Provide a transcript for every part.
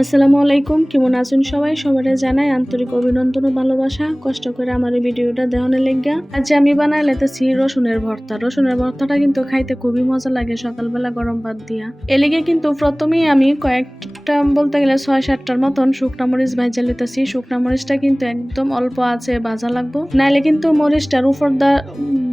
আসসালামু আলাইকুম, কেমন আছেন সবাই? সবারে জানাই আন্তরিক অভিনন্দন ও ভালোবাসা। কষ্ট করে আমার এই ভিডিওটা দেখানোর লেগা। আজ আমি বানাই লেতেছি রসুনের ভর্তা। রসুনের ভর্তাটা কিন্তু খাইতে খুবই মজা লাগে সকালবেলা গরম ভাত দিয়া। এলিগে কিন্তু প্রথমেই আমি কয়েকটা বলতে গেলে ছয় সাতটার মতন শুকনা মরিচ ভাজা লিতেছি। শুকনা মরিচটা কিন্তু একদম অল্প আছে, ভাজা লাগবো। নাইলে কিন্তু মরিচটার উপর দা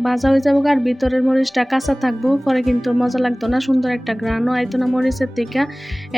ভাজা হয়ে যাব আর ভিতরের মরিচটা কাঁচা থাকব। পরে কিন্তু মজা লাগতো না, সুন্দর একটা গ্রানও আইতো না মরিচের থেকে।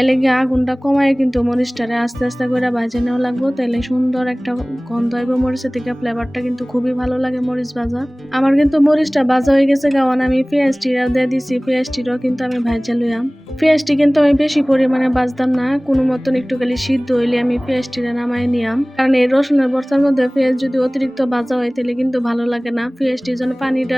এলেগে আগুনটা কমায় কিন্তু মরিচটারে আস্তে আস্তে করে ভাজে নেওয়া লাগবো। তাহলে সুন্দর একটা গন্ধ আইব মরিচের থেকে। ফ্লেভারটা কিন্তু খুবই ভালো লাগে মরিচ ভাজা। আমার কিন্তু মরিচটা ভাজা হয়ে গেছে কারণ আমি পেঁয়াজটিরা দিয়ে দিছি। পেঁয়াজটিরও কিন্তু আমি ভাজা লইয়াম। পেঁয়াজটি কিন্তু আমি বেশি পরিমাণে বাজতাম না। কোনো মতন একটু খালি সিদ্ধ হইলে আমি পেঁয়াজটিরা নামাই নিয়াম। কারণ এই রসুনের বর্তার মধ্যে পেঁয়াজ যদি অতিরিক্ত ভাজা হয় তাহলে কিন্তু ভালো লাগে না। পেঁয়াজটি যেন পানিটা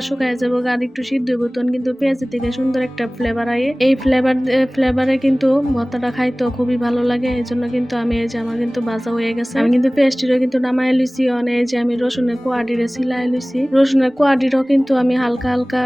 শুকায় যাব আর একটু সিদ্ধ হইব তখন কিন্তু পেঁয়াজের থেকে সুন্দর একটা ফ্লেভার আয়ে। এই ফ্লেভার ফ্লেভারে কিন্তু ভর্তাটা খাইতো খুবই ভালো লাগে। এই জন্য কিন্তু আমি এই যে আমার কিন্তু বাজা হয়ে গেছে। আমি কিন্তু পেঁয়াজটিরও কিন্তু নামাই লইছি অনেক যে আমি রসুনের কোয়াডিরে সিলাই লইছি। রসুনের কোয়াডিরও কিন্তু আমি হালকা হালকা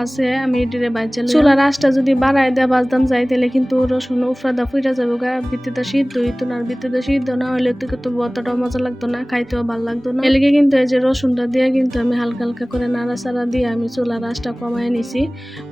আছে, আমি এটিরে বাজা চুলার আঁচটা যদি বাড়ায় দেওয়া বাজদাম যাই তাহলে কিন্তু রসুন উফরাদা ফুইরা যাবে গা, ভিত্তিতে সিদ্ধ হইতো না ভিত্তিতে সিদ্ধ না হলে তো কিন্তু ভর্তাটাও মজা লাগতো না, খাইতেও ভালো লাগতো না। এলিগে কিন্তু এই যে রসুনটা দিয়ে কিন্তু আমি হালকা হালকা করে নাড়াচাড়া দিয়ে আমি চুলার আঁচটা কমাই নিছি।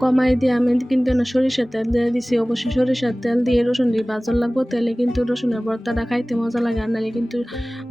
কমাই দিয়ে আমি কিন্তু সরিষার তেল দিয়ে দিছি, অবশ্যই সরিষার তেল দিয়ে রসুন দিয়ে বাজার লাগবো তাহলে কিন্তু রসুনের ভর্তাটা খাইতে মজা লাগে, আর নাহলে কিন্তু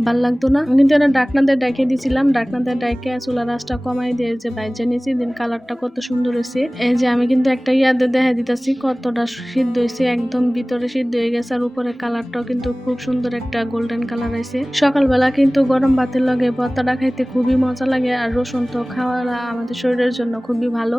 ভালো লাগতো না। কিন্তু এটা ডাকনাতে ডাইকে দিছিলাম ডাকনাতে ডাইকে চুলার আঁচটা কমাই দিয়ে যে বাইজে নিয়েছি দিন, কালারটা কত সুন্দর হয়েছে এই যে আমি কিন্তু একটা ইয়াদে দেখা দিতেছি, কতটা সিদ্ধ হয়েছে একদম ভিতরে সিদ্ধ হয়ে গেছে, আর উপরে কালারটাও কিন্তু খুব সুন্দর একটা গোল্ডেন কালার আছে সকালবেলা কিন্তু গরম ভাতের লগে ভর্তাটা খাইতে খুবই মজা লাগে, আর রসুন তো খাওয়া আমাদের শরীরের জন্য খুবই ভালো।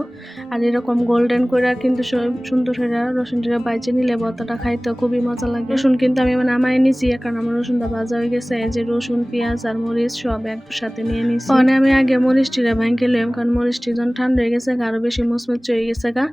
আর এরকম গোল্ডেন করে কিন্তু সুন্দর করে রসুনটা বাইচে নিলে ভর্তাটা খাইতে খুবই মজা লাগে। রসুন কিন্তু আমি মানে নামাই নিছি কারণ আমার রসুনটা ভাজা হয়ে গেছে যে রসুন পেঁয়াজ আর মরিচ সব একসাথে নিয়ে নিছি। মানে আমি আগে মরিচটিরা ভাঙকে লইম কারণ মরিচটি যখন ঠান্ডা হয়ে গেছে গা, আরও বেশি মুচমুচ হয়ে গেছে গা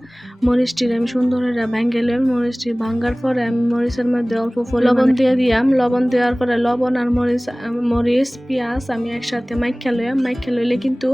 মরিচটির আমি সুন্দর করে ভাঙকে লইম মরিচটি ভাঙ্গার পরে আমি মরিচের মধ্যে অল্প লবণ দিয়ে দিয়াম লবণ দেওয়ার পরে লবণ আর মরিচ মরিচ পেঁয়াজ আমি একসাথে মাইখা লইয়াম মাইখা লইলে কিন্তু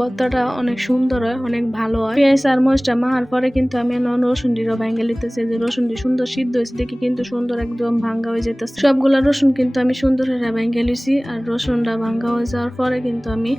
ভর্তাটা অনেক সুন্দর হয়, অনেক ভালো হয়। পেঁয়াজ আর মরিচটা মাহার পরে কিন্তু আমি নন রসুনটিরও ভাঙ্গে লিতেছি যে রসুনটি সুন্দর সিদ্ধ হয়েছে, দেখি কিন্তু সুন্দর একদম ভাঙ্গা হয়ে যেতেছে। সবগুলা রসুন কিন্তু আমি সুন্দর করে ভাঙ্গে লিছি আর রসুনটা ভাঙ্গা হয়ে যাওয়ার পরে কিন্তু আমি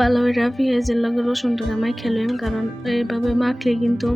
ভালো করে পেঁয়াজের লগে রসুনটা মাই খেলাম কারণ এইভাবে মাখলে কিন্তু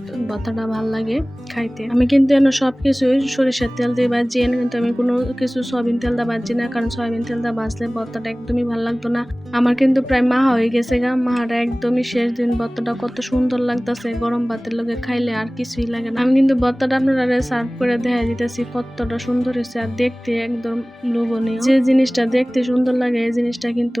ভর্তাটা ভালো লাগে খাইতে। আমি কিন্তু এনে সব কিছুই সরিষার তেল দিয়ে বাজি এনে কিন্তু আমি কোনো কিছু সয়াবিন তেল দা বাজি না। কারণ সয়াবিন তেল দা বাজলে ভর্তাটা একদমই ভালো লাগতো না। আমার কিন্তু প্রায় মাহা হয়ে গেছে গা। মাহাটা একদমই শেষ দিন ভর্তাটা কত সুন্দর লাগতেছে। গরম ভাতের লগে খাইলে আর কিছুই লাগে না। আমি কিন্তু ভর্তাটা আপনারা সার্ভ করে দেখা দিতেছি, কতটা সুন্দর হয়েছে আর দেখতে একদম লোভনীয়। যে জিনিসটা দেখতে সুন্দর লাগে, এই জিনিসটা কিন্তু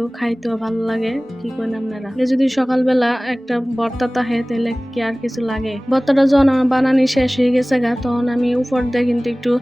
খাইতেও ভালো লাগে, কি করেন আপনারা? যদি সকালবেলা একটা ভর্তা তাহে, তাহলে কি আর কিছু লাগে? ভর্তাটা যখন আমার বানানি শেষ হয়ে গেছে গা, তখন আমি উপর দিয়ে কিন্তু একটু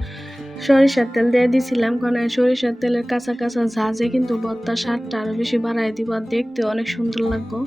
সরিষার তেল দিয়ে দিছিলাম, কারণ সরিষার তেলের কাঁচা কাঁচা ঝাঁজে কিন্তু ভর্তা স্বাদটা আরও বেশি বাড়াই দিব। আর দেখতে অনেক সুন্দর লাগবো।